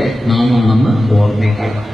ഭഗവാന്റെ നാമാണെന്ന് ഓർമ്മിക്കുക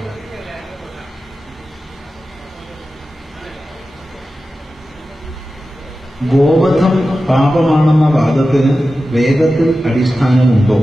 ഗോവധം പാപമാണെന്ന വാദത്തിന് വേദത്തിൽ അടിസ്ഥാനമുണ്ടോ?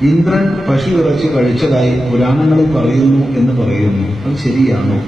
ഇന്ദ്രൻ പശു ഇറച്ചി കഴിച്ചതായി പുരാണങ്ങളിൽ പറയുന്നു എന്ന് പറയുന്നു. അത് ശരിയാണോ?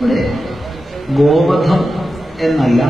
ഇവിടെ ഗോവധം എന്നല്ല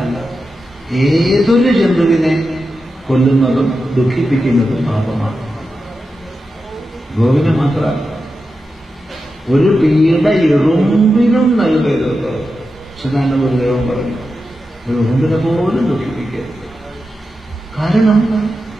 ഏതൊരു ജന്തുവിനെ കൊല്ലുന്നതും ദുഃഖിപ്പിക്കുന്നതും പാപമാണ്. ഗോവിനെ മാത്രമല്ല ഒരു പീഡ ഇറുമ്പിനും നൽകരുത്. സദാനന്ദ ഗുരുദേവൻ പറഞ്ഞു ഒരു ഇറുമ്പിനെ പോലും ദുഃഖിപ്പിക്കരുത്. കാരണം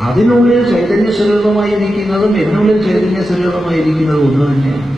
അതിനുള്ളിൽ ചൈതന്യ സ്വരൂപമായിരിക്കുന്നതും എന്നുള്ളിൽ ചൈതന്യ സ്വരൂപമായിരിക്കുന്നതും ഒന്ന് തന്നെയാണ്.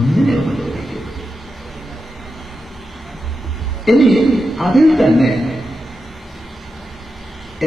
ഒന്നിനെ ഇനി അതിൽ തന്നെ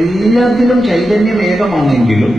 എല്ലാത്തിലും ചൈതന്യം ഏകമാണെങ്കിലും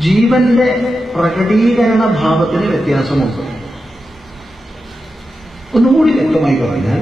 ജീവന്റെ പ്രകടീകരണ ഭാവത്തിന് വ്യത്യാസമുണ്ട്. ഒന്നുകൂടി വ്യക്തമായി പറഞ്ഞാൽ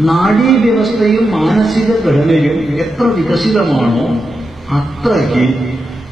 നാഡീവ്യവസ്ഥയും മാനസിക ഘടനയും എത്ര വികസിതമാണോ അത്രയ്ക്ക്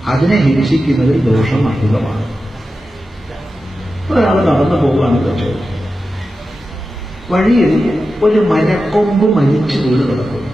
അതിനെ ഹിംസിക്കുന്നതിൽ ദോഷം അധികമാണ് ഒരാൾ നടന്നു പോവുകയാണ് വെച്ചത് വഴിയിൽ ഒരു മരക്കൊമ്പ് മരിച്ചു വീട് കിടക്കുന്നു.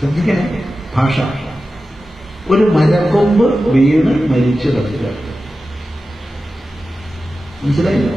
ശ്രദ്ധിക്കണേ ഭാഷ. ഒരു മരക്കൊമ്പ് വീണ് മരിച്ചു കിടക്കുക. മനസ്സിലായില്ലോ?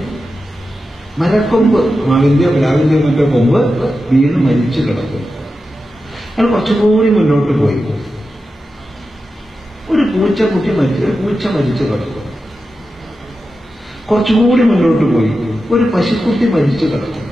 മരക്കൊമ്പ് മാവിന്റെയോ പ്ലാവിന്റെയോ മറ്റോ കൊമ്പ് വീണ് മരിച്ചു കിടക്കും അയാൾ കുറച്ചുകൂടി മുന്നോട്ട് പോയി. ഒരു പൂച്ചക്കുട്ടി മരിച്ചു ഒരു പൂച്ച മരിച്ചു കിടക്കും കുറച്ചുകൂടി മുന്നോട്ട് പോയി. ഒരു പശുക്കുട്ടി മരിച്ചു കിടക്കും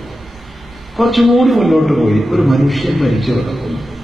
കുറച്ചുകൂടി മുന്നോട്ട് പോയി. ഒരു മനുഷ്യൻ മരിച്ചു കിടക്കുന്നു.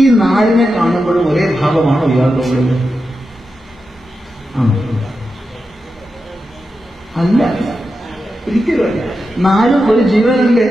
ഈ നാലിനെ കാണുമ്പോഴും ഒരേ ഭാവമാണോ ഇയാളുടെ ഉള്ളിൽ? അല്ല. ഒരിക്കലും നാലും ഒരു ജീവനല്ലേ?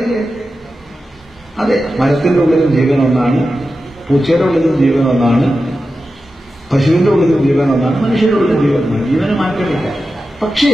അതെ മരത്തിന്റെ ഉള്ളിലും ജീവൻ ഒന്നാണ് പൂച്ചയുടെ ഉള്ളിലും ജീവൻ ഒന്നാണ് പശുവിന്റെ ഉള്ളിലും ജീവൻ ഒന്നാണ് മനുഷ്യന്റെ ഉള്ളിലും ജീവൻ ഒന്നാണ് ജീവന് മാറ്റമില്ല. പക്ഷേ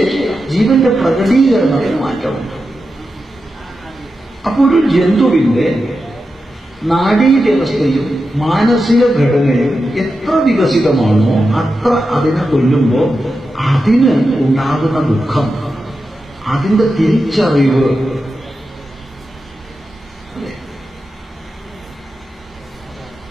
ജീവന്റെ പ്രകടീകരണത്തിന് മാറ്റമുണ്ട്. അപ്പോൾ ഒരു ജന്തുവിന്റെ നാഡീവ്യവസ്ഥയും മാനസിക ഘടനയും എത്ര വികസിതമാണോ അത്ര അതിനെ കൊല്ലുമ്പോൾ അതിന് ഉണ്ടാകുന്ന ദുഃഖം അതിന്റെ തിരിച്ചറിവ്?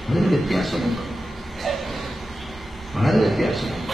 അതിന് വ്യത്യാസമുണ്ട്. വളരെ വ്യത്യാസമുണ്ട്.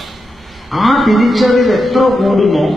ആ തിരിച്ചറിവ് എത്ര കൂടുന്നോ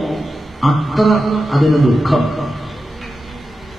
അത്ര അതിന് ദുഃഖം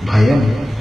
ഭയം.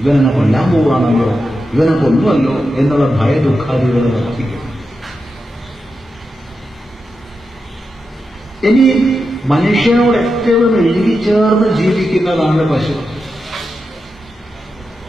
ഇവനെന്നെ കൊല്ലാൻ പോവുകയാണല്ലോ ഇവനെ കൊല്ലുമല്ലോ എന്നുള്ള ഭയ ദുഃഖാദികൾ വർദ്ധിക്കും ഇനി മനുഷ്യനോട് ഏറ്റവും എഴുതി ചേർന്ന് ജീവിക്കുന്നതാണ് പശു.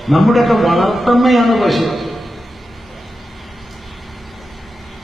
നമ്മുടെയൊക്കെ വളർത്തമ്മയാണ് പശു.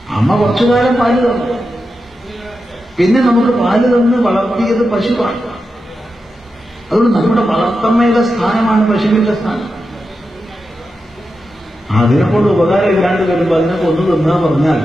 അമ്മ കുറച്ചു കാലം പാൽ തന്നു. പിന്നെ നമുക്ക് പാൽ തന്ന് വളർത്തിയത് പശുവാണ്. അതുകൊണ്ട് നമ്മുടെ വളർത്തമ്മയുടെ സ്ഥാനമാണ് പശുവിന്റെ സ്ഥാനം. അതിനെക്കൊണ്ട് ഉപകാരം ഇല്ലാണ്ട് വരുമ്പോൾ അതിനെ കൊന്നു തിന്നാ പറഞ്ഞാൽ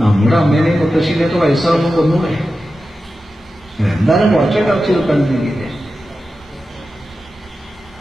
നമ്മുടെ അമ്മേനെയും മുത്തശ്ശിനെയൊക്കെ വയസ്സാകുമ്പോൾ കൊന്നു എന്തായാലും കുറച്ചൊക്കെ ഇറച്ചി കിട്ടാണ്ടിരിക്കില്ലേ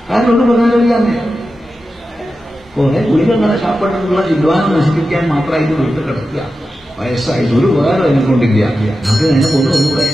കാരണം ഒരു ഉപകാരമില്ലാന്നേ കുറെ ഗുളിക അങ്ങനെ ശാപ്പെട്ടിട്ടുള്ള ചില്ലുവാനം നശിപ്പിക്കാൻ മാത്രമായിട്ട് വീട്ടിൽ കിടക്കുക. വയസ്സായിട്ട് ഒരു ഉപകാരം അതിനെ കൊണ്ടില്ല അത് അതിനെ കൊണ്ടു വന്നൂടെ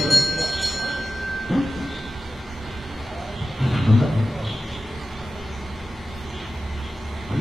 എന്താ?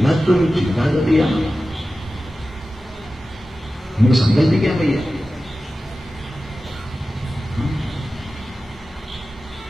വല്ലാത്തൊരു ചിന്താഗതിയാണ്. നമുക്ക് സങ്കല്പിക്കാൻ വയ്യ.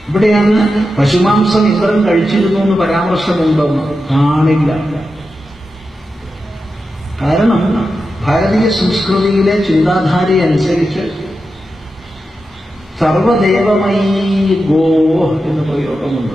ഇവിടെയാണ് പശുമാംസം ഇന്ദ്രൻ കഴിച്ചിരുന്നു എന്ന് പരാമർശമുണ്ടോ? കാണില്ല. കാരണം ഭാരതീയ സംസ്കൃതിയിലെ ചിന്താധാരയനുസരിച്ച് സർവദേവമൈ ഗോ എന്ന് പ്രയോഗമുണ്ട്.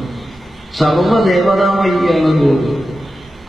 സർവദേവതാമയ്യാണ് ഗോ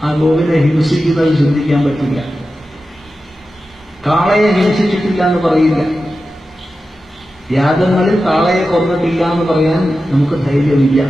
ആ ഗോവിനെ ഹിംസിക്കുന്നത് ചിന്തിക്കാൻ പറ്റില്ല. കാളയെ ഹിംസിച്ചിട്ടില്ല എന്ന് പറയില്ല. യാഗങ്ങളിൽ കാളയെ കൊന്നിട്ടില്ല എന്ന് പറയാൻ നമുക്ക് ധൈര്യമില്ല.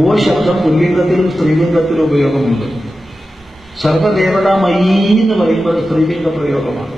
ഗോശബ്ദം പുല്ലിംഗത്തിലും സ്ത്രീലിംഗത്തിലും ഉപയോഗമുണ്ട്. സർവദേവതാ സർവദേവതാമയീ എന്ന് പറയുമ്പോൾ സ്ത്രീലിംഗ പ്രയോഗമാണ്.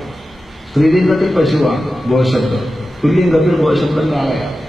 സ്ത്രീലിംഗത്തിൽ പശുവാണ് ഗോശബ്ദം. പുല്ലിംഗത്തിൽ ഗോശബ്ദം കാളയാണ്.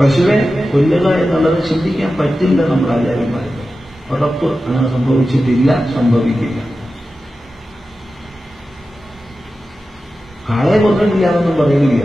പശുവെ കൊല്ലുക എന്നുള്ളത് ചിന്തിക്കാൻ പറ്റില്ല നമ്മുടെ ആചാര്യന്മാർ. ഉറപ്പ് അങ്ങനെ സംഭവിച്ചിട്ടില്ല സംഭവിക്കില്ല. കാളയെ കൊന്നിട്ടില്ല എന്നൊന്നും പറയുന്നില്ല.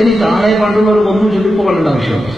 ഇനി കാളയെ പണ്ടുള്ളവർ കൊന്നു ചൊല്ലിപ്പോ കൊല്ലേണ്ട ആവശ്യമുണ്ട്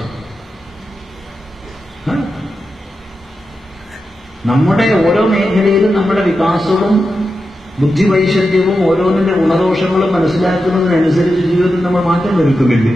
നമ്മുടെ ഓരോ മേഖലയിലും നമ്മുടെ വികാസവും ബുദ്ധിവൈശല്യവും ഓരോന്നിന്റെ ഗുണദോഷങ്ങളും മനസ്സിലാക്കുന്നതിനനുസരിച്ച് ജീവിതത്തിൽ നമ്മൾ മാറ്റം വരുത്തുന്നില്ലേ?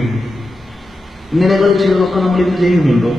ഇന്നലെ ചെയ്തതൊക്കെ നമ്മൾ ഇത് ചെയ്യുന്നുണ്ടോ?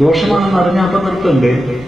ദോഷമാണെന്ന് അറിഞ്ഞാൽ അപ്പം നിർത്തണ്ടേ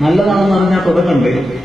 നല്ലതാണെന്ന് അറിഞ്ഞാൽ തുടങ്ങണ്ടേ?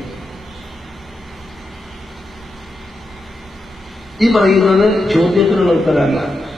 ഈ പറയുന്നത് ചോദ്യത്തിനുള്ള ഉത്തരമല്ല.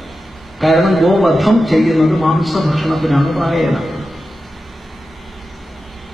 കാരണം ഗോവധം ചെയ്യുന്നത് മാംസഭക്ഷണത്തിനാണ് പ്രായണ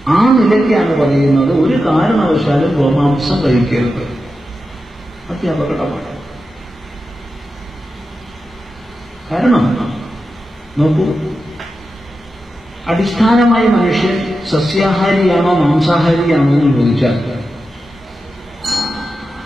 ആ നിലയ്ക്കാണ് പറയുന്നത് ഒരു കാരണവശാലും ഗോമാംസം കഴിക്കരുത്. അത്യപകടമാണ്. കാരണം നോക്കൂ അടിസ്ഥാനമായി മനുഷ്യൻ സസ്യാഹാരിയാണോ മാംസാഹാരിയാണോ എന്ന് ചോദിച്ചാൽ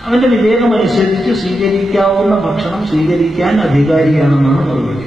അവന്റെ വിവേകമനുസരിച്ച് സ്വീകരിക്കാവുന്ന ഭക്ഷണം സ്വീകരിക്കാൻ അധികാരിയാണെന്നാണ് മറുപടി.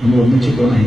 നമ്മൾ ഒന്നിച്ചു പോണേ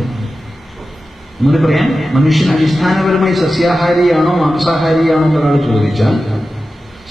നമ്മൾ പറയാം മനുഷ്യൻ അടിസ്ഥാനപരമായി സസ്യാഹാരിയാണോ മാംസാഹാരിയാണോ എന്നൊരാൾ ചോദിച്ചാൽ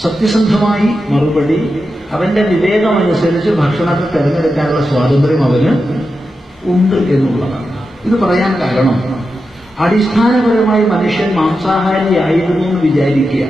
സത്യസന്ധമായി മറുപടി അവന്റെ വിവേകമനുസരിച്ച് ഭക്ഷണത്തെ തിരഞ്ഞെടുക്കാനുള്ള സ്വാതന്ത്ര്യം അവന് ഉണ്ട് എന്നുള്ളതാണ്. ഇത് പറയാൻ കാരണം അടിസ്ഥാനപരമായി മനുഷ്യൻ മാംസാഹാരി ആയിരുന്നു എന്ന് വിചാരിക്കുക.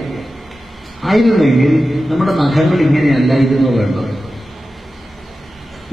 ആയിരുന്നെങ്കിൽ നമ്മുടെ നഖങ്ങൾ ഇങ്ങനെയല്ലായിരുന്നു വേണ്ടത്.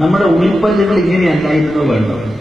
നമ്മുടെ ഉളിപ്പല്ലുകൾ ഇങ്ങനെയല്ലായിരുന്നു വേണ്ടത്.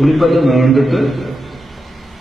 ഉളിപ്പല്ല് വേണ്ടിട്ട്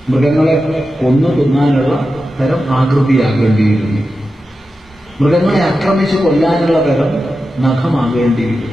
മൃഗങ്ങളെ കൊന്നു തിന്നാനുള്ള തരം ആകൃതിയാകേണ്ടിയിരുന്നു. മൃഗങ്ങളെ ആക്രമിച്ച് കൊല്ലാനുള്ള തരം നഖമാകേണ്ടിയിരുന്നു.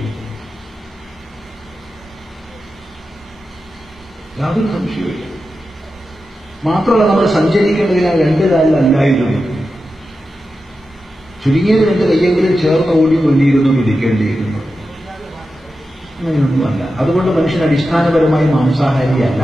യാതൊരു സംശയമില്ല മാത്രമല്ല നമ്മൾ സഞ്ചരിക്കേണ്ടതിന് ആ രണ്ട് കാലിലല്ലായിരുന്നു. ചുരുങ്ങിയത് രണ്ട് കയ്യെങ്കിലും ചേർന്ന് ഓടി മുന്നിയിരുന്നു പിടിക്കേണ്ടിയിരുന്നു അങ്ങനെയൊന്നുമല്ല. അതുകൊണ്ട് മനുഷ്യൻ അടിസ്ഥാനപരമായി മാംസാഹാരിയല്ല.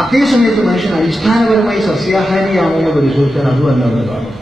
അതേസമയത്ത് മനുഷ്യൻ അടിസ്ഥാനപരമായി സസ്യാഹാരിയാണോ എന്ന് പരിശോധിച്ചാൽ അതുമല്ല എന്ന് കാണും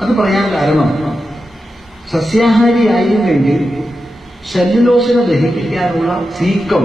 അത് പറയാൻ കാരണം സസ്യാഹാരിയായിരുന്നെങ്കിൽ സെല്ലുലോസിനെ ദഹിപ്പിക്കാനുള്ള സീക്കം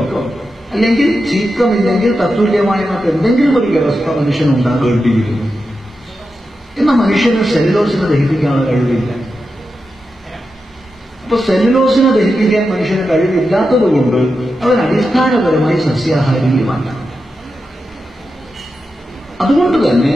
അല്ലെങ്കിൽ സീക്കമില്ലെങ്കിൽ തത്തുല്യമായ മറ്റെന്തെങ്കിലും ഒരു വ്യവസ്ഥ മനുഷ്യൻ ഉണ്ടാകേണ്ടിയിരുന്നു എന്നാൽ മനുഷ്യന് സെല്ലുലോസിനെ ദഹിപ്പിക്കാനുള്ള കഴിവില്ല. അപ്പൊ സെല്ലുലോസിനെ ദഹിപ്പിക്കാൻ മനുഷ്യന് കഴിവില്ലാത്തതുകൊണ്ട് അവൻ അടിസ്ഥാനപരമായി സസ്യാഹാരിയുമല്ല അതുകൊണ്ട് തന്നെ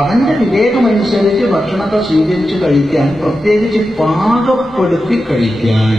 അവന്റെ വിവേകമനുസരിച്ച് ഭക്ഷണത്തെ സ്വീകരിച്ച് കഴിക്കാൻ പ്രത്യേകിച്ച് പാകപ്പെടുത്തി കഴിക്കാൻ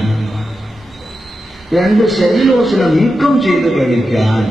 രണ്ട് ശരീരോസിനെ നീക്കം ചെയ്ത് കഴിക്കാൻ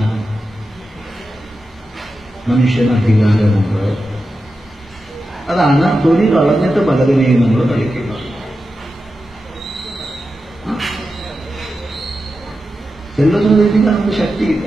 മനുഷ്യന് അധികാരമുണ്ട്. അതാണ് തൊലി കളഞ്ഞിട്ട് പലതിനെയും നമ്മൾ കഴിക്കുന്നത് സെല്ലുലോസിനെ നീക്കാൻ നമുക്ക് ശക്തിയില്ല.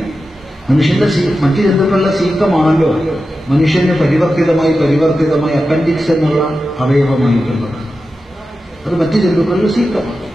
മനുഷ്യന്റെ മറ്റു ജന്തുക്കളുടെ സീക്കമാണല്ലോ മനുഷ്യന് പരിവർത്തിതമായി പരിവർത്തിതമായി അപ്പൻഡിക്സ് എന്നുള്ള അവയവമായിട്ടുള്ളത്. അത് മറ്റു ജന്തുക്കളുടെ സീക്കമാണ്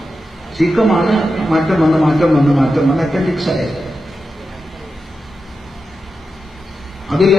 സീക്കമാണ് മാറ്റം വന്ന് മാറ്റം വന്ന് മാറ്റം വന്ന് അപ്പൻഡിക്സ് ആയത് അതിൽ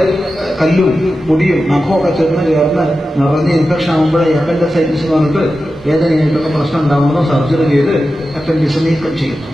കല്ലും മുടിയും നഖമൊക്കെ ചെന്ന് ചേർന്ന് നിറഞ്ഞ് ഇൻഫെക്ഷൻ ആകുമ്പോഴേ അപ്പൻഡസൈറ്റിസ് എന്ന് വേദനയായിട്ടൊക്കെ പ്രശ്നം ഉണ്ടാകുമ്പോൾ സർജറി ചെയ്ത് അപ്പൻഡിക്സ് നീക്കം ചെയ്യുന്നു.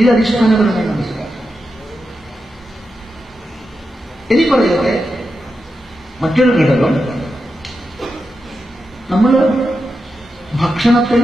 ഇത് അടിസ്ഥാനപരമായി മനസ്സിലാക്കാം. ഇനി പറയട്ടെ മറ്റൊരു ഘടകം നമ്മൾ ഭക്ഷണത്തിൽ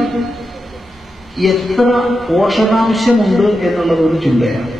എത്ര പോഷകാംശമുണ്ട് എന്നുള്ളത് ഒരു ചിന്തയാണ്.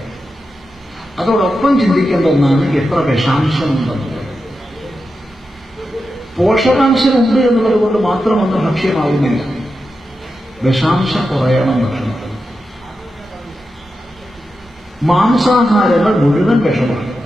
അതോടൊപ്പം ചിന്തിക്കേണ്ട ഒന്നാണ് എത്ര വിഷാംശമുണ്ടെന്നുള്ളത് പോഷകാംശമുണ്ട് എന്നുള്ളത് കൊണ്ട് മാത്രമൊന്നും ഭക്ഷ്യമാകുന്നില്ല വിഷാംശം കുറയണം ഭക്ഷണത്തിൽ. മാംസാഹാരങ്ങൾ മുഴുവൻ വിഷമാണ്.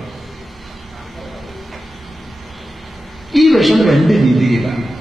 ഈ വിഷം രണ്ട് രീതിയിലാണ്.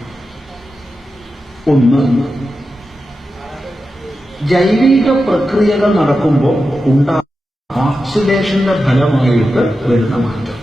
ഒന്ന് ജൈവിക പ്രക്രിയകൾ നടക്കുമ്പോൾ ഉണ്ടാകുന്ന ഓക്സിഡേഷന്റെ ഫലമായിട്ട് വരുന്ന മാറ്റം.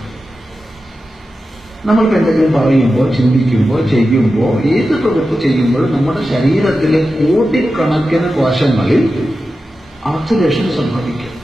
നമ്മൾക്ക് എന്തെങ്കിലും പറയുമ്പോൾ ചിന്തിക്കുമ്പോൾ ചെയ്യുമ്പോൾ ഏത് പ്രവൃത്തി ചെയ്യുമ്പോഴും നമ്മുടെ ശരീരത്തിലെ കോടിക്കണക്കിന് കോശങ്ങളിൽ ഓക്സിഡേഷൻ സംഭവിക്കും.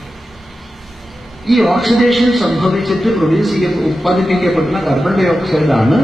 ഈ ഓക്സിഡേഷൻ സംഭവിച്ചിട്ട് പ്രൊഡ്യൂസ് ചെയ്യ ഉത്പാദിപ്പിക്കപ്പെടുന്ന കാർബൺ ഡൈ ഓക്സൈഡാണ്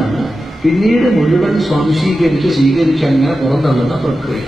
പിന്നീട് മുഴുവൻ സ്വാംശീകരിച്ച് സ്വീകരിച്ച് അങ്ങനെ പുറന്തള്ളുന്ന പ്രക്രിയ.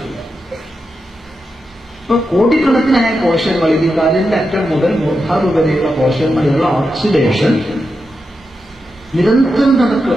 ഇപ്പൊ കോടിക്കണക്കിനായ കോശങ്ങൾ ഇനി കാലിന്റെ അറ്റം മുതൽ മൂർധാവ് വരെയുള്ള കോശങ്ങളിലുള്ള ഓക്സിഡേഷൻ നിരന്തരം നടക്കുക.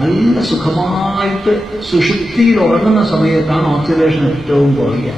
നല്ല സുഖമായിട്ട് സുഷുപ്തിയിൽ ഉറങ്ങുന്ന സമയത്താണ് ഓക്സിഡേഷൻ ഏറ്റവും കുറയുക.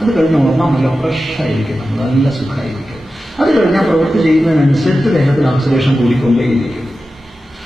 അത് കഴിഞ്ഞ് നല്ല ഫ്രഷായിരിക്കും നല്ല സുഖമായിരിക്കും അത് കഴിഞ്ഞാൽ പ്രവൃത്തി ചെയ്യുന്നതിനനുസരിച്ച് ദേഹത്തിൽ ഓക്സിഡേഷൻ കൂടിക്കൊണ്ടേയിരിക്കും.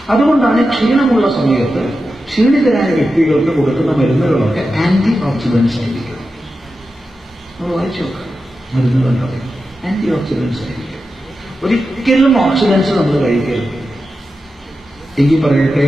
അതുകൊണ്ടാണ് ക്ഷീണമുള്ള സമയത്ത് ക്ഷീണിതരായ വ്യക്തികൾക്ക് കൊടുക്കുന്ന മരുന്നുകളൊക്കെ ആന്റി ഓക്സിഡൻസ് ആയിരിക്കും. നമ്മൾ വായിച്ചു നോക്കാം. മരുന്നുകൾ ആന്റി ഓക്സിഡൻസ് ആയിരിക്കും. ഒരിക്കലും ഓക്സിഡൻസ് നമ്മൾ കഴിക്കരുത്. എങ്കിൽ പറയട്ടെ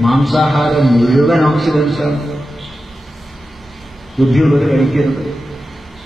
മാംസാഹാരം മുഴുവൻ ഓക്സിഡൻസാണ് ബുദ്ധിയുള്ളവർ കഴിക്കരുത്.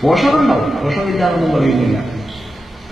പോഷകമുണ്ടാവും. പോഷകമില്ലാതൊന്നും പറയുന്നില്ല.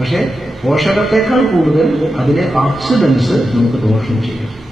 പക്ഷേ പോഷകത്തെക്കാൾ കൂടുതൽ അതിലെ ഓക്സിഡൻസ് നമുക്ക് ദോഷം ചെയ്യും.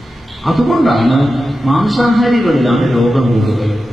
അതുകൊണ്ടാണ് മാംസാഹാരികളിലാണ് രോഗം കൂടുതൽ.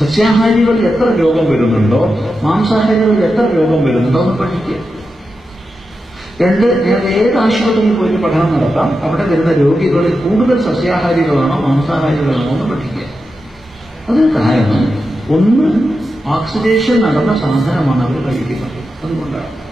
സസ്യാഹാരികളിൽ എത്ര രോഗം വരുന്നുണ്ടോ മാംസാഹാരികളിൽ എത്ര രോഗം വരുന്നുണ്ടോ എന്ന് പഠിക്കുക. രണ്ട് ഞാൻ ഏത് ആശുപത്രിയിൽ പോയിട്ട് പഠനം നടത്താം അവിടെ വരുന്ന രോഗികളിൽ കൂടുതൽ സസ്യാഹാരികളാണോ മാംസാഹാരികളാണോ എന്ന് പഠിക്കുക. അതിന് കാരണം ഒന്ന് ഓക്സിഡേഷൻ നടന്ന സാധനമാണ് അവർ കഴിക്കുന്നത്. അതുകൊണ്ടാണ്.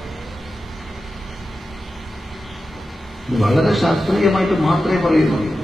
വളരെ ശാസ്ത്രീയമായിട്ട് മാത്രമേ പറയുന്നുള്ളൂ.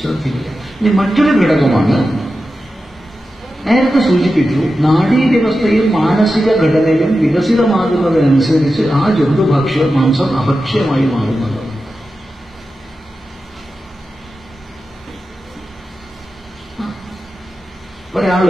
ശ്രദ്ധിക്കുക. ഇനി മറ്റൊരു ഘടകമാണ് നേരത്തെ സൂചിപ്പിച്ചു നാഡീവ്യവസ്ഥയും മാനസിക ഘടനയും വികസിതമാകുന്നതിനനുസരിച്ച് ആ ജന്തുഭക്ഷ്യ മാംസം അഭക്ഷ്യമായി മാറുന്നത്. ഒരാൾ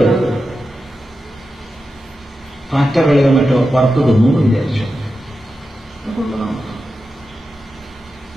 പാറ്റകളെയോ മറ്റോ വറുത്ത് തിന്നു എന്ന് വിചാരിച്ചു.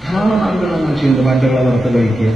ധാരാളം ആളുകൾ അങ്ങനെ ചെയ്യുന്നത് പാറ്റകളെ വറുത്ത് കഴിക്കുക.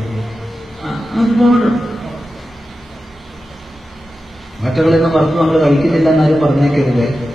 ആ, ഒരുപാട് നിന്ന് വറുത്ത് നമ്മൾ കഴിക്കുന്നില്ല എന്നാലും പറഞ്ഞേക്കരുത്.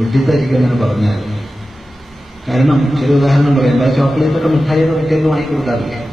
വിട്ടിത്തായിരിക്കും പറഞ്ഞാൽ. കാരണം ചില ഉദാഹരണം പറയാം. എന്താ ചോക്ലേറ്റ് ഒക്കെ മിഠായിയൊക്കെ കുട്ടികൾക്ക് വാങ്ങിക്കൊടുക്കാറില്ലേ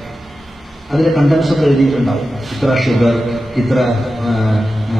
അതിൽ കണ്ടൻസ് ഒക്കെ എഴുതിയിട്ടുണ്ടാവും. ഇത്ര ഷുഗർ ഇത്ര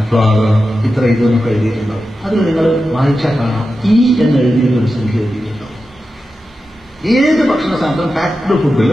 ഫ്ലവർ ഇത്ര ഇതൊന്നൊക്കെ എഴുതിയിട്ടുണ്ടാവും അതിൽ നിങ്ങൾ വായിച്ചാൽ കാണാം. ഈ എന്ന് എഴുതിയ ഒരു സംഖ്യ എഴുതിയിട്ടുണ്ടാവും ഏത് ഭക്ഷണ സാധനം പാക്ഡ് ഫുഡിൽ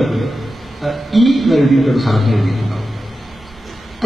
ഈ എന്ന് എഴുതിയിട്ടൊരു സാധനം എഴുതിയിട്ടുണ്ടാവും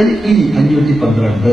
അത് ഈ അഞ്ഞൂറ്റി പന്ത്രണ്ട്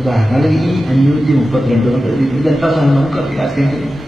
ഉദാഹരണം അല്ലെങ്കിൽ ഈ അഞ്ഞൂറ്റി മുപ്പത്തിരണ്ട് കൊണ്ട് എഴുതിയിട്ടുണ്ട്. എന്താ സാധനം നമുക്കറിയാം? അറിയാം?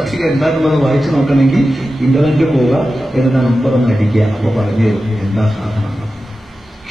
അധികം എന്താണെന്നുള്ളത് വായിച്ചു നോക്കണമെങ്കിൽ ഇന്റർനെറ്റിൽ പോവുക എന്നിട്ട് നമ്പർ ഒന്ന് അടിക്കുക. അപ്പോൾ പറഞ്ഞു എന്താ സാധനം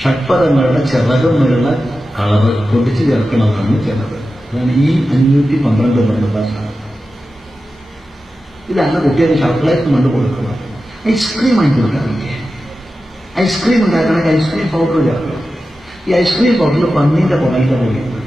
ഷഡ്പദങ്ങളുടെ ചിറകുമുള്ള അളവ് പൊടിച്ചു ചേർക്കണമെന്നാണ് ചിലത് അതാണ് ഈ അഞ്ഞൂറ്റി പന്ത്രണ്ട് സാധനം ഇതാണ് കുട്ടികൾ ചോക്ലേറ്റ് കൊണ്ട് കൊടുക്കുന്നത്. ഐസ്ക്രീം വാങ്ങി കൊടുക്കാറില്ലേ? ഐസ്ക്രീം ഉണ്ടാക്കണമെങ്കിൽ ഐസ്ക്രീം പൗഡർ ചേർക്കണം. ഈ ഐസ്ക്രീം പൗഡറിൽ പന്നീന്റെ പുറകിന്റെ പോലെയുണ്ട്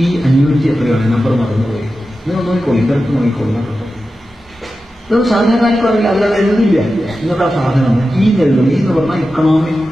ഈ അഞ്ഞൂറ്റി എത്രയാണ് നമ്പർ മറന്നുപോയി. നിങ്ങൾ നോക്കിക്കോളൂ ഇടർക്ക് നോക്കിക്കോളൂ ഇത് സാധാരണക്കാർക്ക് അറിയില്ല അല്ലാതെ എഴുതില്ല ഇന്നത്തെ സാധനം ഈ എഴുതും ഈ എന്ന് പറഞ്ഞാൽ ഇക്കണോമിക്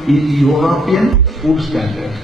യൂറോപ്യൻ ഫുഡ് സ്റ്റാൻഡേർഡ്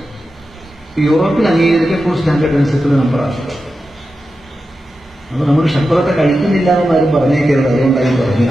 യൂറോപ്പിൽ അംഗീകരിച്ച ഫുഡ് സ്റ്റാൻഡേർഡ് അനുസരിച്ചുള്ള നമ്പറാണ് അപ്പൊ നമ്മൾ ശമ്പളത്തെ കഴിക്കുന്നില്ല എന്നാലും പറഞ്ഞേക്കരുത്. അതുകൊണ്ടായി പറഞ്ഞ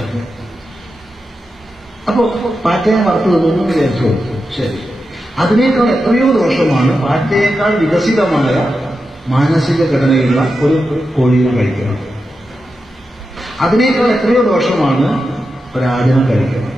അപ്പോ പാറ്റയെ വറുത്തു തിന്നു വിചാരിച്ചു? ശരി. അതിനേക്കാൾ എത്രയോ ദോഷമാണ് പാറ്റയേക്കാൾ വികസിതമായ മാനസിക ഘടനയുള്ള ഒരു കോഴിയെ കഴിക്കുന്നത് അതിനേക്കാൾ എത്രയോ ദോഷമാണ് ഒരാടിനെ കഴിക്കുന്നത്.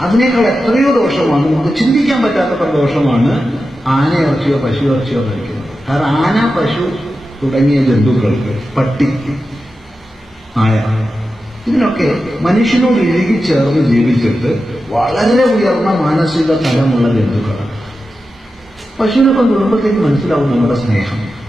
അതിനേക്കാൾ എത്രയോ ദോഷമാണ് നമുക്ക് ചിന്തിക്കാൻ പറ്റാത്ത ദോഷമാണ് ആന ഇറച്ചിയോ പശു ഇറച്ചിയോ കഴിക്കുന്നത്. കാരണം ആന പശു തുടങ്ങിയ ജന്തുക്കൾക്ക് പട്ടി നായ ഇതിനൊക്കെ മനുഷ്യനോട് ഇഴുകി ചേർന്ന് ജീവിച്ചിട്ട് വളരെ ഉയർന്ന മാനസിക തലമുള്ള ജന്തുക്കളാണ്. പശുവിനൊക്കെ കുടുംബത്തേക്ക് മനസ്സിലാവും നമ്മുടെ സ്നേഹം.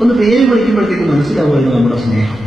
ഒന്ന് പേര് വിളിക്കുമ്പോഴത്തേക്ക് മനസ്സിലാവുമായിരുന്നു നമ്മുടെ സ്നേഹം.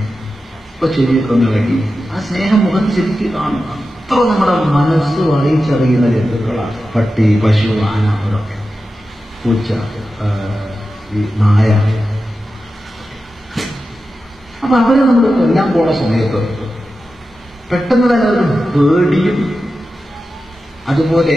ഇപ്പൊ ചെവിയൊക്കെ ഒന്ന് ഇളക്കി ആ സ്നേഹം മുഖത്ത് ശരിക്കും കാണും. അത്ര നമ്മുടെ മനസ്സ് വായിച്ചറിയുന്ന ജന്തുക്കളാണ് പട്ടി പശു ആന അവരൊക്കെ. പൂച്ച ഈ നായ. അപ്പൊ അവരെ നമ്മൾ കൊല്ലാൻ പോണ സമയത്ത് പെട്ടെന്ന് തന്നെ ഒരു പേടിയും അതുപോലെ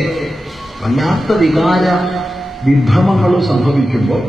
വല്ലാത്ത വികാര വിഭ്രമങ്ങളും സംഭവിക്കുമ്പോൾ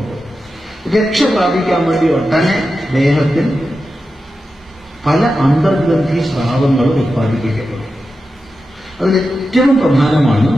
രക്ഷ പ്രാപിക്കാൻ വേണ്ടി ഒട്ടനെ ദേഹത്തിൽ പല അന്തർഗ്രന്ഥി സ്രാവങ്ങളും ഉത്പാദിപ്പിക്കപ്പെടും. അതിൽ ഏറ്റവും പ്രധാനമാണ്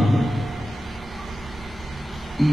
ഈ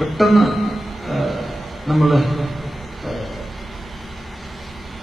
പെട്ടെന്ന് നമ്മൾ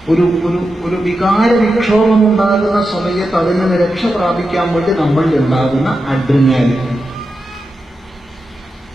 ഒരു ഒരു ഒരു വികാര വിക്ഷോഭം ഉണ്ടാകുന്ന സമയത്ത് അതിൽ നിന്ന് രക്ഷ പ്രാപിക്കാൻ വേണ്ടി നമ്മളിൽ ഉണ്ടാകുന്ന അഡ്രിനാലിൻ.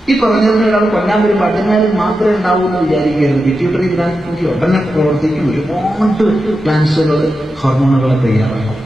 ഈ പറഞ്ഞതിന് ഒരാൾ കൊല്ലാൻ വരുമ്പോൾ അഡ്രിനാലിൻ മാത്രമേ ഉണ്ടാവൂ എന്ന് വിചാരിക്കുകയായിരുന്നു. പിറ്റ്യൂട്ടറി ഗ്ലാൻഡ് ഉടനെ പ്രവർത്തിക്കും. ഒരുപാട് ഗ്ലാൻസുകൾ ഹോർമോണുകളെ തയ്യാറാക്കും.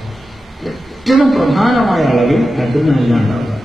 ഏറ്റവും പ്രധാനമായ അളവിൽ അഡ്രിനാലിനാണ് ഉണ്ടാവുക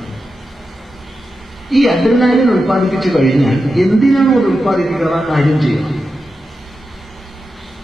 ഈ അഡ്രിനാലിൻ ഉൽപ്പാദിപ്പിച്ചു കഴിഞ്ഞാൽ എന്തിനാണ് അത് ഉൽപ്പാദിപ്പിക്കുന്നത് ആ കാര്യം ചെയ്യണം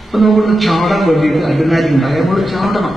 ഇപ്പൊ നമുക്ക് ചാടാൻ വേണ്ടിയിട്ട് അഡ്രിനാലിൻ ഉണ്ടായാൽ നമ്മൾ ചാടണം.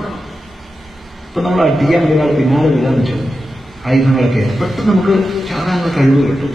ഇപ്പൊ നമ്മൾ അടിക്കാൻ ഒരാൾ പിന്നാലെ വരാമെന്ന് വെച്ചു ആയുധങ്ങളൊക്കെ പെട്ടെന്ന് നമുക്ക് ചാടാനുള്ള കഴിവ് കിട്ടും.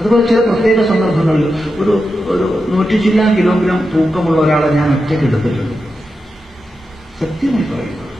അതുപോലെ ചില പ്രത്യേക സന്ദർഭങ്ങളിൽ ഒരു ഒരു നൂറ്റി ചില്ലാം കിലോഗ്രാം തൂക്കമുള്ള ഒരാളെ ഞാൻ ഒറ്റയ്ക്ക് എടുത്തിട്ടുണ്ട്. സത്യമായി പറയുന്നത്.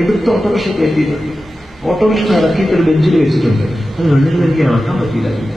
എടുത്ത് ഓട്ടോറിക്ഷ കയറ്റിയിട്ടുണ്ട് ഓട്ടോറിക്ഷ ഇറക്കിയിട്ട് ഒരു ബെഞ്ചിൽ വെച്ചിട്ടുണ്ട്. അത് വെള്ളിൽ എനിക്ക് ഇളക്കാൻ പറ്റിയില്ല. പിന്നെ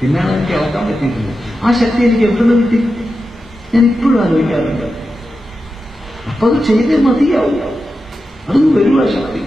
പിന്നാണ് എനിക്ക് ഇളക്കാൻ പറ്റിയിട്ടില്ല. ആ ശക്തി എനിക്ക് എവിടെ കിട്ടി? ഞാൻ ഇപ്പോഴും ആലോചിക്കാറുണ്ട്. അപ്പൊ അത് ചെയ്തേ മതിയാവും. അതൊന്നും വരുവാ ശക്തി.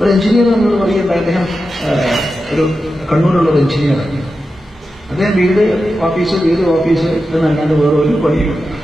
ഒരു എഞ്ചിനീയർ എന്ന് പറയുന്നത് അദ്ദേഹം ഒരു കണ്ണൂരുള്ള ഒരു എഞ്ചിനീയറാണ് അദ്ദേഹം വീട് ഓഫീസ് വീട് ഓഫീസ് എന്നല്ലാണ്ട് വേറെ ഒരു പണിയുമില്ല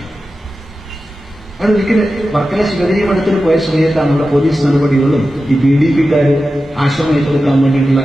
അത് ഒരിക്കലും വർക്കല ശിവഗിരി മഠത്തിൽ പോയ സമയത്താണ് നമ്മുടെ പോലീസ് നടപടികളും ഈ ബി ഡി പിക്കാർ ആശ്രമം ഏറ്റെടുക്കാൻ വേണ്ടിയിട്ടുള്ള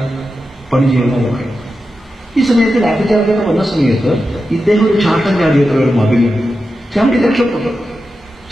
പണി ചെയ്യുന്നതൊക്കെ ഈ സമയത്ത് ലാത്തിച്ചാർജൊക്കെ വന്ന സമയത്ത് ഇദ്ദേഹം ഒരു ചാട്ടം ചാടിയത്ര ഒരു മതിൽ ചാടി രക്ഷപ്പെട്ടു.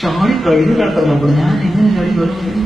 ചാടി കഴിഞ്ഞു കണ്ടപ്പോൾ ഞാൻ എങ്ങനെ ചാടി? വരുന്നു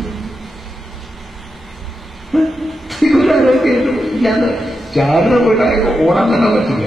ഇല്ലാതെ ചാടുന്ന പോയിട്ട് അയാൾക്ക് ഓടാൻ തന്നെ പറ്റില്ല.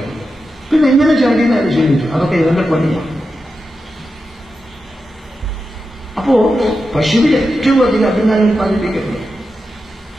പിന്നെ എങ്ങനെ ചാടിയെന്ന് അയാൾ ചിന്തിച്ചു അതൊക്കെ ഇവന്റെ പണിയാണ് അപ്പോ പശുവിൽ ഏറ്റവും അധികം അഭിനയം ഉത്പാദിപ്പിക്കപ്പെടും.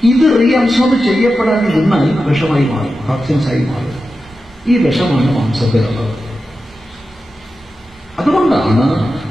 ഇത് റീഅബ്സോർബ് ചെയ്യപ്പെടാതിരുന്നാൽ വിഷമായി മാറും ടോക്സിൻസ് ആയി മാറും. ഈ വിഷമാണ് മാംസത്തിലുള്ളത് അതുകൊണ്ടാണ്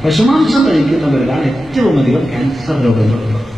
പശുമാംസം കഴിക്കുന്നവരിലാണ് ഏറ്റവും അധികം ക്യാൻസർ രോഗങ്ങളുള്ളത്.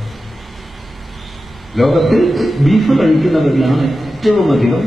ലോകത്തിൽ ബീഫ് കഴിക്കുന്നവരിലാണ് ഏറ്റവും അധികം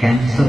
ക്യാൻസർ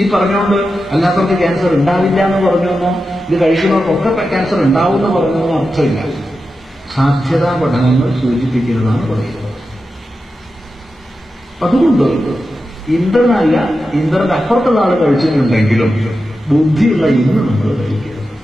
ഈ പറഞ്ഞുകൊണ്ട് അല്ലാത്തവർക്ക് ക്യാൻസർ ഉണ്ടാവില്ല എന്ന് പറഞ്ഞൊന്നോ ഇത് കഴിക്കുന്നവർക്കൊക്കെ ക്യാൻസർ ഉണ്ടാവും എന്ന് പറഞ്ഞൊന്നും അർത്ഥമില്ല. സാധ്യതാ പഠനങ്ങൾ സൂചിപ്പിക്കുന്നതാണ് പറയുന്നത്. അതുകൊണ്ട് ഇന്ദ്രനല്ല ഇന്ദ്രന്റെ അപ്പുറത്തുള്ള ആൾ കഴിച്ചിട്ടുണ്ടെങ്കിലും ബുദ്ധിയുള്ള ഇന്ന് നമ്മൾ കഴിക്കരുത്.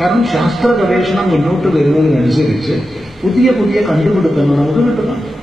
കാരണം ശാസ്ത്ര ഗവേഷണം മുന്നോട്ട് വരുന്നതിനനുസരിച്ച് പുതിയ പുതിയ കണ്ടുപിടുത്തങ്ങൾ നമുക്ക് കിട്ടുന്നുണ്ട്.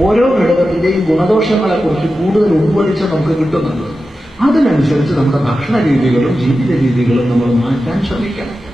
ഓരോ ഘടകത്തിന്റെയും ഗുണദോഷങ്ങളെക്കുറിച്ച് കൂടുതൽ ഉൾക്കൊള്ളിച്ച് നമുക്ക് കിട്ടുന്നുണ്ട്. അതിനനുസരിച്ച് നമ്മുടെ ഭക്ഷണ രീതികളും ജീവിത രീതികളും നമ്മൾ മാറ്റാൻ ശ്രമിക്കണം.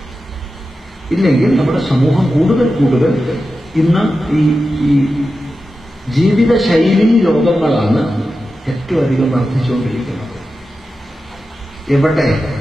ഇല്ലെങ്കിൽ നമ്മുടെ സമൂഹം കൂടുതൽ കൂടുതൽ ഇന്ന് ഈ ഈ ജീവിതശൈലി രോഗങ്ങളാണ് ഏറ്റവും അധികം വർദ്ധിച്ചുകൊണ്ടിരിക്കുന്നത്. എവിടെ?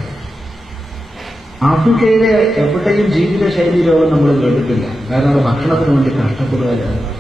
ആഫ്രിക്കയിലെ എവിടെയും ജീവിതശൈലി രോഗം നമ്മൾ കേട്ടിട്ടില്ല. കാരണം ഭക്ഷണത്തിന് വേണ്ടി കഷ്ടപ്പെടുകയാണ്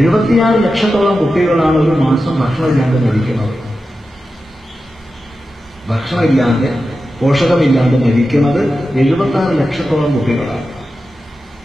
എഴുപത്തിയാറ് ലക്ഷത്തോളം കുട്ടികളാണ് ഒരു മാസം ഭക്ഷണമില്ലാണ്ട് മരിക്കുന്നത്. ഭക്ഷണമില്ലാതെ പോഷകമില്ലാതെ മരിക്കുന്നത് എഴുപത്തി ആറ് ലക്ഷത്തോളം കുട്ടികളാണ്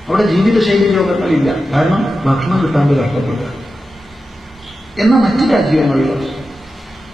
അവിടെ ജീവിതശൈലി രോഗങ്ങളില്ല. കാരണം ഭക്ഷണം കിട്ടാണ്ട് കഷ്ടപ്പെടുക. എന്നാൽ മറ്റു രാജ്യങ്ങളിൽ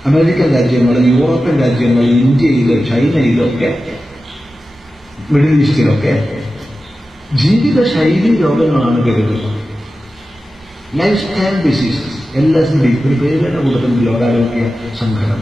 അമേരിക്കൻ രാജ്യങ്ങളിൽ യൂറോപ്യൻ രാജ്യങ്ങളിൽ ഇന്ത്യയിൽ ചൈനയിലൊക്കെ മിഡിൽ ഈസ്റ്റിലൊക്കെ ജീവിതശൈലി രോഗങ്ങളാണ് പെരുകുന്നത്. Life and diseases L S D ഒരു പേരുടെ കൂട്ടത്തിൽ ലോകാരോഗ്യ സംഘടന.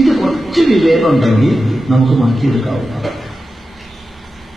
ഇത് കുറച്ച് വിവേകം ഉണ്ടെങ്കിൽ നമുക്ക് മാറ്റിയെടുക്കാവുന്നതാണ്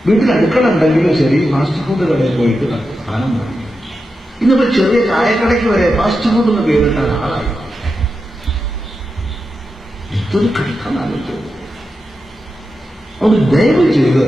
വീട്ടിൽ അടുക്കള ഉണ്ടെങ്കിലും ശരി ഫാസ്റ്റ് ഫുഡ് കടയിൽ പോയിട്ട് സ്ഥാനം വാങ്ങി. ഇന്നിപ്പോ ചെറിയ ചായക്കടയ്ക്ക് വരെ ഫാസ്റ്റ് ഫുഡ് എന്ന് പേരിട്ട ആളായി എന്തൊരു കിടക്കാനാലോചിച്ചു അതുകൊണ്ട് ദയവ് ചെയ്ത്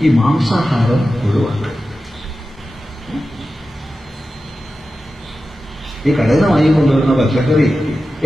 ഈ മാംസാഹാരം ഒഴിവാക്കുക. ഈ കടയിൽ നിന്ന് വാങ്ങിക്കൊണ്ടുവരുന്ന പച്ചക്കറി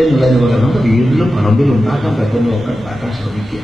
എന്നുള്ളതിന് പകരം നമുക്ക് വീട്ടിലും പറമ്പിൽ ഉണ്ടാക്കാൻ പറ്റുന്നതൊക്കെ ഉണ്ടാക്കാൻ ശ്രമിക്കുക.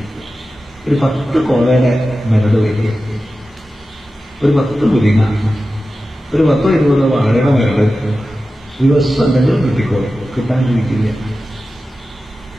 ഒരു പത്ത് കോവയുടെ മരട് വയ്ക്കുക. ഒരു പത്ത് പുതിങ്ങ ഒരു പത്തോ ഇരുപതോ വാഴയുടെ മരട് ദിവസം എന്തെങ്കിലും കിട്ടിക്കോളും കിട്ടാണ്ടിരിക്കില്ല.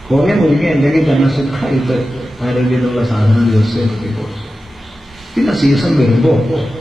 കോവയെ മുരിങ്ങ ഉണ്ടെങ്കിൽ തന്നെ സുഖമായിട്ട് ആരോഗ്യത്തിലുള്ള സാധനം ദിവസം കിട്ടിക്കോളും. പിന്നെ സീസൺ വരുമ്പോൾ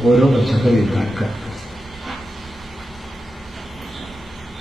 ഓരോ പച്ചക്കറി ഉണ്ടാക്കുക.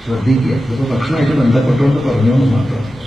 ശ്രദ്ധിക്കുക. ഇതിപ്പോ ഭക്ഷണമായിട്ട് ബന്ധപ്പെട്ടുകൊണ്ട് എന്ന് മാത്രം.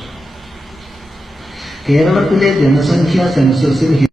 കേരളത്തിലെ ജനസംഖ്യാ സെൻസസിൽ